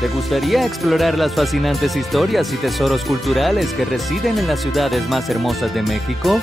¿Te gustaría explorar las fascinantes historias y tesoros culturales que residen en las ciudades más hermosas de México?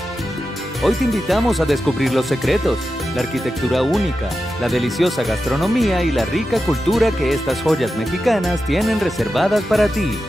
Hoy te invitamos a descubrir los secretos, la arquitectura única, la deliciosa gastronomía y la rica cultura que estas joyas mexicanas tienen reservadas para ti.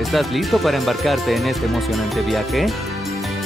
¿Estás listo para embarcarte en este emocionante viaje?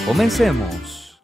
Comencemos.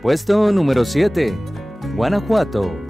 Puesto número 7. Guanajuato.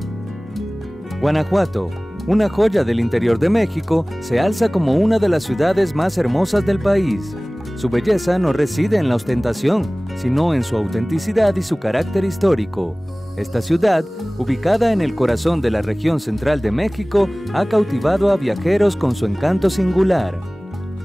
Guanajuato, una joya del interior de México, se alza como una de las ciudades más hermosas del país. Su belleza no reside en la ostentación, sino en su autenticidad y su carácter histórico. Esta ciudad, ubicada en el corazón de la región central de México, ha cautivado a viajeros con su encanto singular.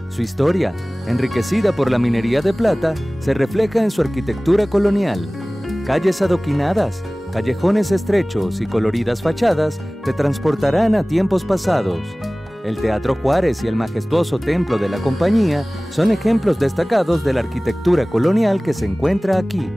Su historia, enriquecida por la minería de plata, se refleja en su arquitectura colonial. Calles adoquinadas, callejones estrechos y coloridas fachadas te transportarán a tiempos pasados. El Teatro Juárez y el majestuoso Templo de la Compañía son ejemplos destacados de la arquitectura colonial que se encuentra aquí.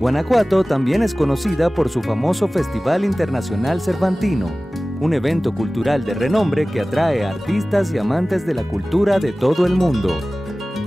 Guanajuato también es conocida por su famoso Festival Internacional Cervantino, un evento cultural de renombre que atrae a artistas y amantes de la cultura de todo el mundo.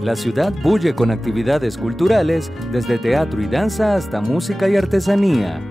La ciudad bulle con actividades culturales, desde teatro y danza hasta música y artesanía.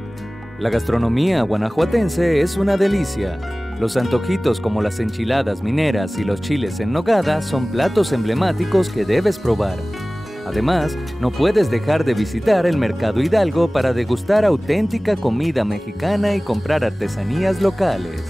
La gastronomía guanajuatense es una delicia. Los antojitos como las enchiladas mineras y los chiles en nogada son platos emblemáticos que debes probar. Además, no puedes dejar de visitar el Mercado Hidalgo para degustar auténtica comida mexicana y comprar artesanías locales.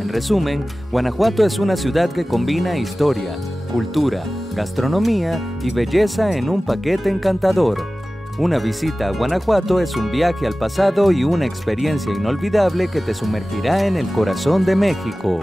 En resumen, Guanajuato es una ciudad que combina historia, cultura, gastronomía y belleza en un paquete encantador una visita a Guanajuato es un viaje al pasado y una experiencia inolvidable que te sumergirá en el corazón de México.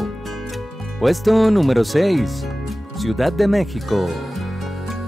Puesto número 6. Ciudad de México.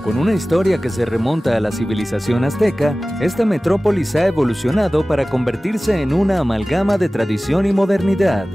Con una historia que se remonta a la civilización azteca, esta metrópolis ha evolucionado para convertirse en una amalgama de tradición y modernidad.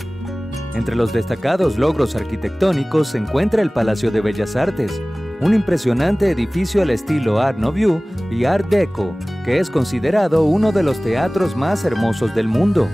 Entre los destacados logros arquitectónicos se encuentra el Palacio de Bellas Artes, un impresionante edificio al estilo Art Nouveau y Art Deco, que es considerado uno de los teatros más hermosos del mundo.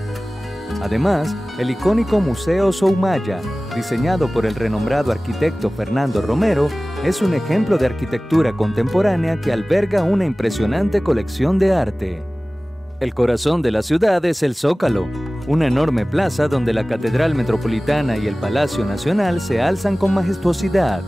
Además, el icónico Museo Soumaya, diseñado por el renombrado arquitecto Fernando Romero, es un ejemplo de arquitectura contemporánea que alberga una impresionante colección de arte. El corazón de la ciudad es el Zócalo, una enorme plaza donde la Catedral Metropolitana y el Palacio Nacional se alzan con majestuosidad.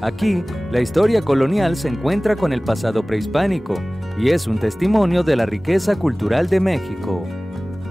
Aquí, la historia colonial se encuentra con el pasado prehispánico y es un testimonio de la riqueza cultural de México.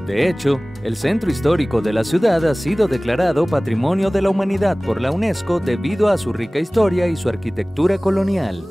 De hecho, el centro histórico de la ciudad ha sido declarado Patrimonio de la Humanidad por la UNESCO debido a su rica historia y su arquitectura colonial.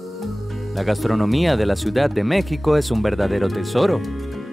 La gastronomía de la Ciudad de México es un verdadero tesoro.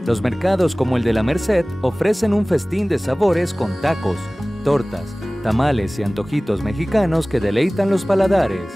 Los mercados como el de la Merced ofrecen un festín de sabores con tacos, tortas, tamales y antojitos mexicanos que deleitan los paladares.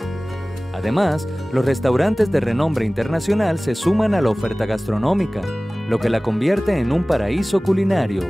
Además, los restaurantes de renombre internacional se suman a la oferta gastronómica, lo que la convierte en un paraíso culinario.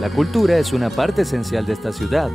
La cultura es una parte esencial de esta ciudad.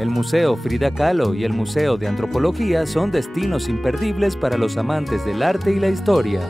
El Museo Frida Kahlo y el Museo de Antropología son destinos imperdibles para los amantes del arte y la historia.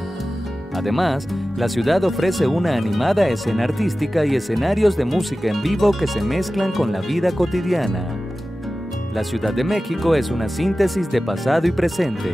Además, la ciudad ofrece una animada escena artística y escenarios de música en vivo que se mezclan con la vida cotidiana. La Ciudad de México es una síntesis de pasado y presente,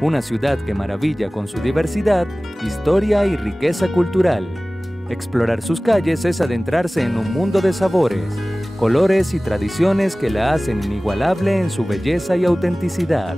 una ciudad que maravilla con su diversidad, historia y riqueza cultural. Explorar sus calles es adentrarse en un mundo de sabores, colores y tradiciones que la hacen inigualable en su belleza y autenticidad.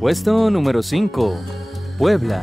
Puesto número 5. Puebla.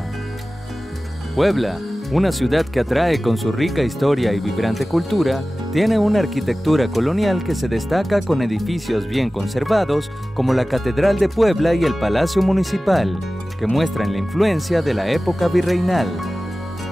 Puebla, una ciudad que atrae con su rica historia y vibrante cultura, tiene una arquitectura colonial que se destaca con edificios bien conservados como la Catedral de Puebla y el Palacio Municipal, que muestran la influencia de la época virreinal.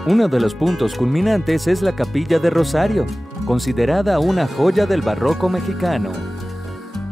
Uno de los puntos culminantes es la Capilla de Rosario, considerada una joya del barroco mexicano.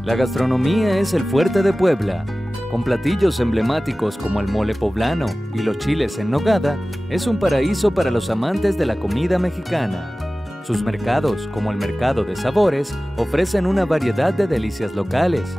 La gastronomía es el fuerte de Puebla, con platillos emblemáticos como el mole poblano y los chiles en nogada, es un paraíso para los amantes de la comida mexicana. Sus mercados, como el mercado de sabores, ofrecen una variedad de delicias locales.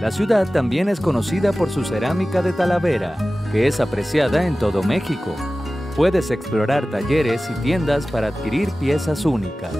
La ciudad también es conocida por su cerámica de Talavera, que es apreciada en todo México. Puedes explorar talleres y tiendas para adquirir piezas únicas.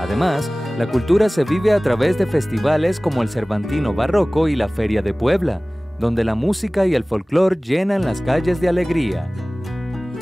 Además, La cultura se vive a través de festivales como el Cervantino Barroco y la Feria de Puebla, donde la música y el folclore llenan las calles de alegría.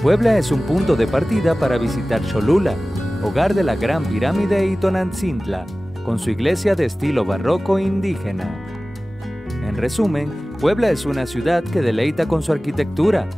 Puebla es un punto de partida para visitar Cholula, hogar de la Gran Pirámide y Tonantzintla, con su iglesia de estilo barroco indígena. En resumen, Puebla es una ciudad que deleita con su arquitectura.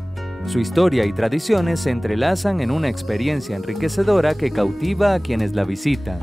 Su historia y tradiciones se entrelazan en una experiencia enriquecedora que cautiva a quienes la visitan.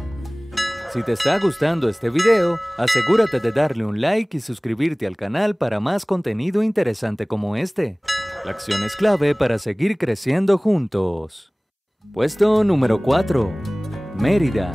Si te está gustando este video, asegúrate de darle un like y suscribirte al canal para más contenido interesante como este. La acción es clave para seguir creciendo juntos. Puesto número 4. Mérida.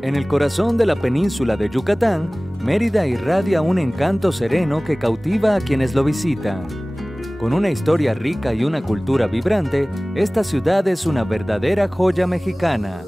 En el corazón de la península de Yucatán, Mérida irradia un encanto sereno que cautiva a quienes lo visitan. Con una historia rica y una cultura vibrante, esta ciudad es una verdadera joya mexicana.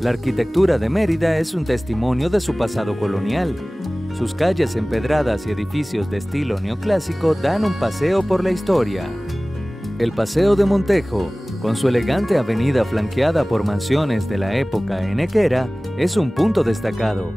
La arquitectura de Mérida es un testimonio de su pasado colonial, sus calles empedradas y edificios de estilo neoclásico dan un paseo por la historia. El Paseo de Montejo, con su elegante avenida flanqueada por mansiones de la época enequera, es un punto destacado.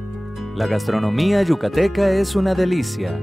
La gastronomía yucateca es una delicia.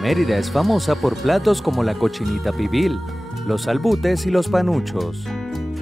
Mérida es famosa por platos como la cochinita pibil, los albutes y los panuchos.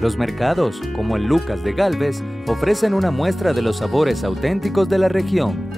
Los mercados, como el Lucas de Galvez, ofrecen una muestra de los sabores auténticos de la región.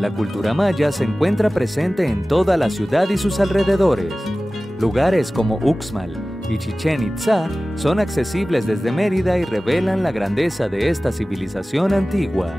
La cultura maya se encuentra presente en toda la ciudad y sus alrededores. Lugares como Uxmal y Chichen Itza son accesibles desde Mérida y revelan la grandeza de esta civilización antigua.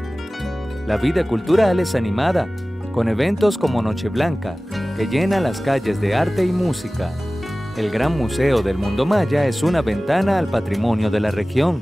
La vida cultural es animada, con eventos como Noche Blanca, que llena las calles de arte y música. El Gran Museo del Mundo Maya es una ventana al patrimonio de la región.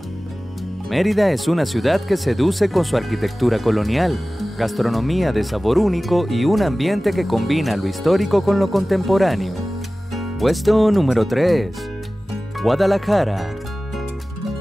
Mérida es una ciudad que seduce con su arquitectura colonial, gastronomía de sabor único y un ambiente que combina lo histórico con lo contemporáneo. Puesto número 3. Guadalajara.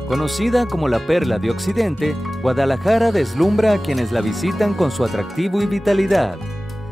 Conocida como la perla de Occidente, Guadalajara deslumbra a quienes la visitan con su atractivo y vitalidad.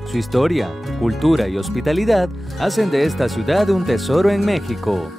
Su historia, cultura y hospitalidad hacen de esta ciudad un tesoro en México.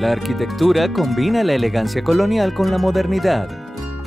La arquitectura combina la elegancia colonial con la modernidad,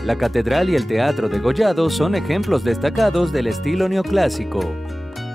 la catedral y el teatro de Gollado son ejemplos destacados del estilo neoclásico.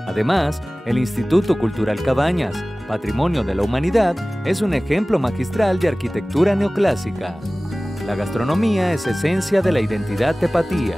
Además, el Instituto Cultural Cabañas, Patrimonio de la Humanidad, es un ejemplo magistral de arquitectura neoclásica. La gastronomía es esencia de la identidad tepatía.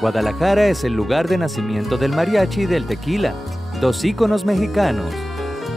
Guadalajara es el lugar de nacimiento del mariachi y del tequila, dos íconos mexicanos.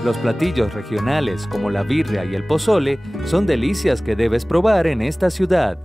Los platillos regionales como la birria y el pozole son delicias que debes probar en esta ciudad.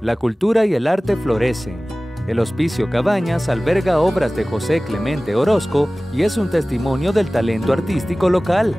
La cultura y el arte florecen. El Hospicio Cabañas alberga obras de José Clemente Orozco y es un testimonio del talento artístico local.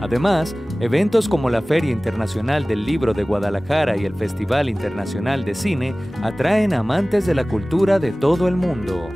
Además, eventos como la Feria Internacional del Libro de Guadalajara y el Festival Internacional de Cine atraen amantes de la cultura de todo el mundo.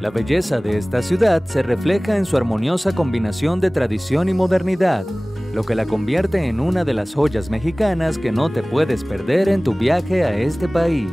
La belleza de esta ciudad se refleja en su armoniosa combinación de tradición y modernidad, lo que la convierte en una de las joyas mexicanas que no te puedes perder en tu viaje a este país.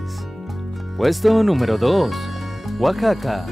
Puesto número 2. Oaxaca.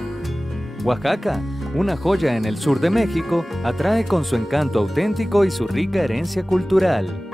Oaxaca, una joya en el sur de México, atrae con su encanto auténtico y su rica herencia cultural.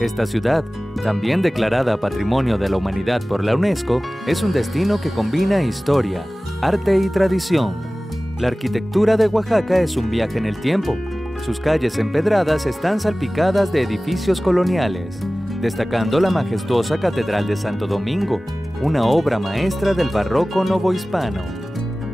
Esta ciudad, también declarada Patrimonio de la Humanidad por la UNESCO, es un destino que combina historia, arte y tradición. La arquitectura de Oaxaca es un viaje en el tiempo, sus calles empedradas están salpicadas de edificios coloniales, destacando la majestuosa Catedral de Santo Domingo, una obra maestra del barroco novohispano.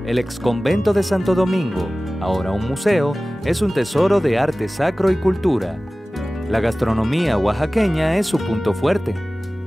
El exconvento de Santo Domingo, ahora un museo, es un tesoro de arte sacro y cultura. La gastronomía oaxaqueña es su punto fuerte,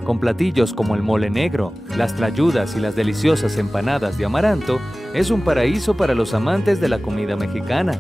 con platillos como el mole negro, las trayudas y las deliciosas empanadas de amaranto, es un paraíso para los amantes de la comida mexicana.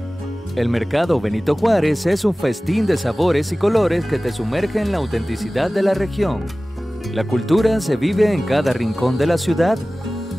El mercado Benito Juárez es un festín de sabores y colores que te sumerge en la autenticidad de la región. La cultura se vive en cada rincón de la ciudad.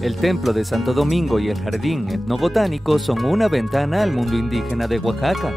El Templo de Santo Domingo y el Jardín Etnobotánico son una ventana al mundo indígena de Oaxaca.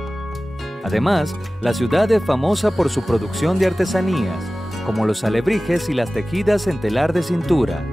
Además, la ciudad es famosa por su producción de artesanías, como los alebrijes y las tejidas en telar de cintura.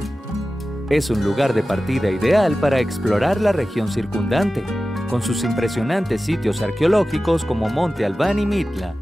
Es un lugar de partida ideal para explorar la región circundante con sus impresionantes sitios arqueológicos como Monte Albán y Mitla,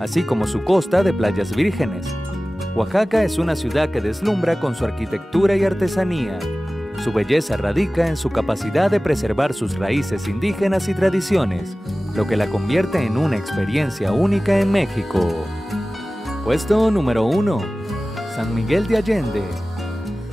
así como su costa de playas vírgenes. Oaxaca es una ciudad que deslumbra con su arquitectura y artesanía. Su belleza radica en su capacidad de preservar sus raíces indígenas y tradiciones, lo que la convierte en una experiencia única en México. Puesto número 1. San Miguel de Allende.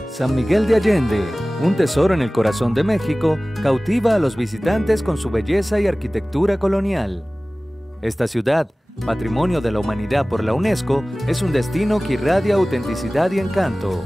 San Miguel de Allende, un tesoro en el corazón de México, cautiva a los visitantes con su belleza y arquitectura colonial. Esta ciudad, patrimonio de la humanidad por la UNESCO, es un destino que irradia autenticidad y encanto.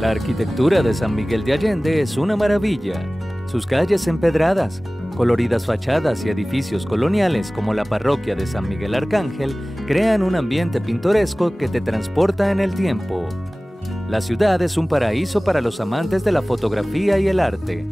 La arquitectura de San Miguel de Allende es una maravilla. Sus calles empedradas, coloridas fachadas y edificios coloniales como la parroquia de San Miguel Arcángel crean un ambiente pintoresco que te transporta en el tiempo. La ciudad es un paraíso para los amantes de la fotografía y el arte.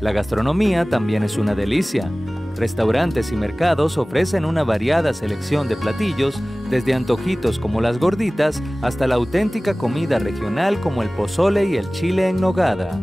La gastronomía también es una delicia. Restaurantes y mercados ofrecen una variada selección de platillos, desde antojitos como las gorditas hasta la auténtica comida regional como el pozole y el chile en nogada.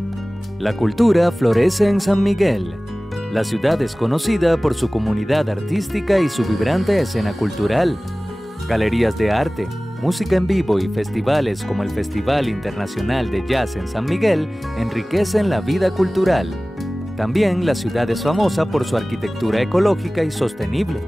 La cultura florece en San Miguel. La ciudad es conocida por su comunidad artística y su vibrante escena cultural. Galerías de arte, música en vivo y festivales como el Festival Internacional de Jazz en San Miguel enriquecen la vida cultural. También la ciudad es famosa por su arquitectura ecológica y sostenible,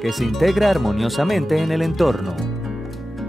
que se integra armoniosamente en el entorno.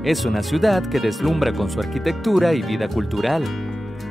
Es una ciudad que deslumbra con su arquitectura y vida cultural,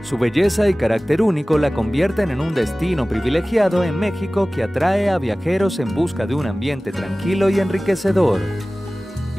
su belleza y carácter único la convierten en un destino privilegiado en México que atrae a viajeros en busca de un ambiente tranquilo y enriquecedor.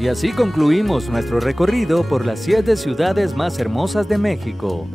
Y así concluimos nuestro recorrido por las siete ciudades más hermosas de México.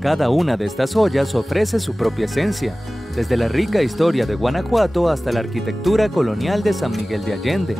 Cada una de estas joyas ofrece su propia esencia, desde la rica historia de Guanajuato hasta la arquitectura colonial de San Miguel de Allende.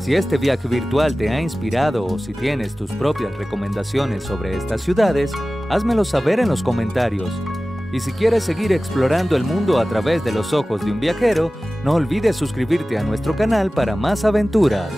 Si este viaje virtual te ha inspirado o si tienes tus propias recomendaciones sobre estas ciudades, házmelo saber en los comentarios. Y si quieres seguir explorando el mundo a través de los ojos de un viajero, no olvides suscribirte a nuestro canal para más aventuras.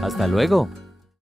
Hasta luego.